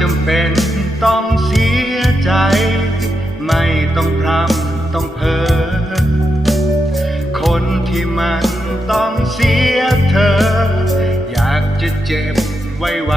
จำเป็นต้องเสียใจ ไม่ต้องพรำต้องเพ้อคนที่มันต้องเสียเธอ อยากจะเจ็บไว้ไว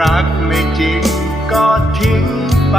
รักไม่จริงก็ทิ้งไป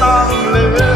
当了。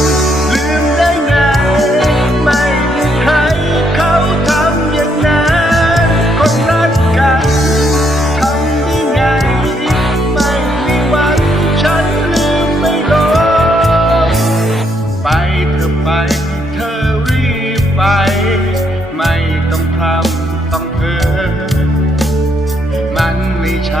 ใน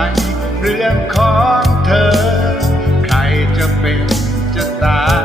เรื่องของเธอ ใครจะเป็นจะตาย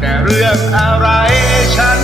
แต่เรื่องอะไรฉัน